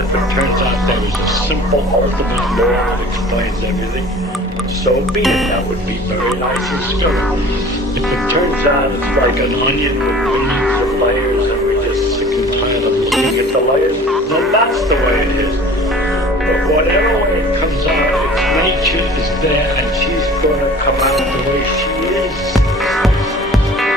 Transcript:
if it turns out there is a simple ultimate law that explains everything, so be it. That would be very nice and simple. If it turns out it's like an onion with millions of layers and we're just sick and tired of looking at the layers, then that's the way it is. But whatever way it comes out, its nature is there and she's going to come out the way she is.